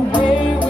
Way.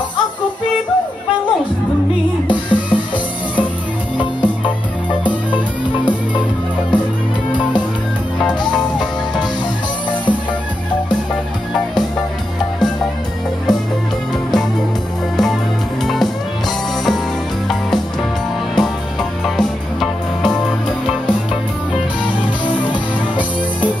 'Cause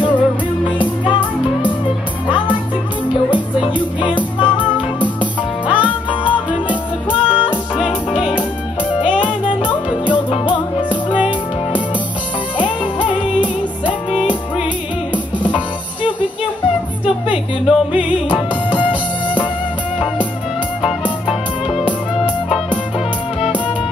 you're a real mean guy? I like to keep your waist so you can't.